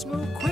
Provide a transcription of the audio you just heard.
smoke.